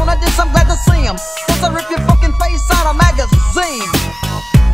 on, I just I'm glad to see him. Since I rip your fucking face out of magazine.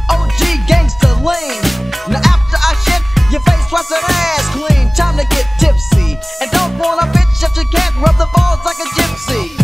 OG gangster lean. Now after I shit, your face wash that ass clean. Time to get tipsy. And don't want a bitch if you can't rub the balls like a gypsy.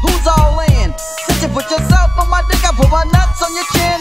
Who's all in? Since you put yourself on my dick, I put my nuts on your chin.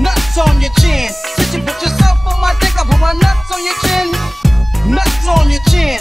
Nuts on your chin. Since you put yourself on my dick, I put my nuts on your chin. Nuts on your chin.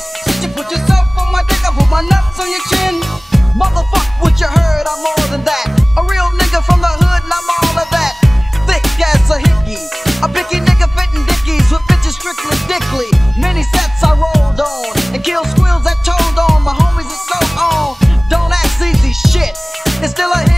I rolled on and killed squills that told on. My homies are so on. Don't ask Eazy shit. It's still a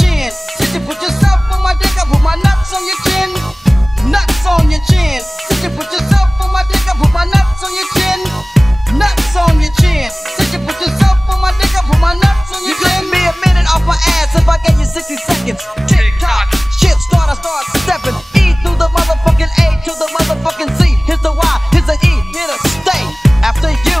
60 seconds. Tick tock. Shit start, I start stepping. E through the motherfucking A to the motherfucking Z. Here's the Y, here's the E, here to stay. After you,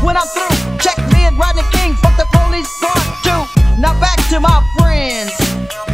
when I'm through, check me and Rodney King. Fuck the police, part two. Now back to my friends.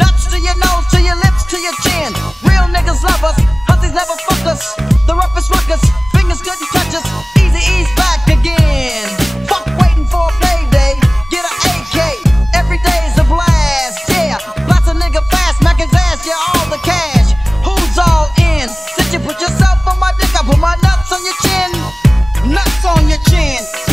Nuts to your nose, to your lips, to your chin. Real niggas love us, hussies never fuck us. The roughest ruckus,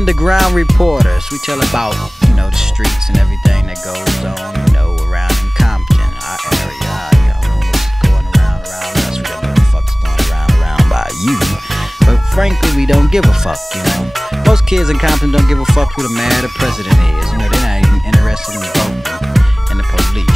underground reporters. We tell about, you know, the streets and everything that goes on, you know, around in Compton, our area. You know, what's going around around us. We don't what the fuck's going around around by you. But frankly, we don't give a fuck, you know. Most kids in Compton don't give a fuck who the mayor or the president is. You know, they're not even interested in voting. And the police,